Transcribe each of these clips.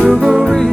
to.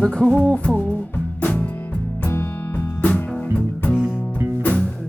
The cool fool.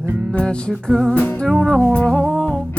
And that you couldn't do no wrong.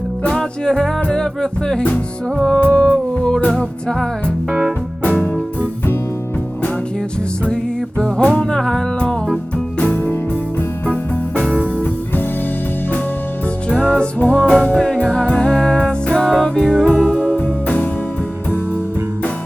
You thought you had everything sewed up tight. Why can't you sleep the whole night long? It's just one thing I ask of you.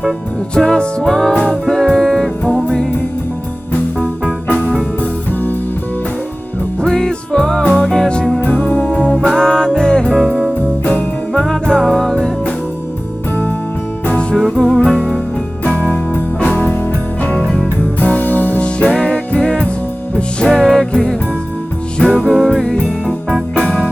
Just one thing.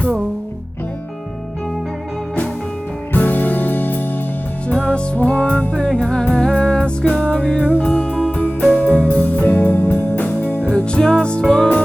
go. Just one thing I ask of you. Just one.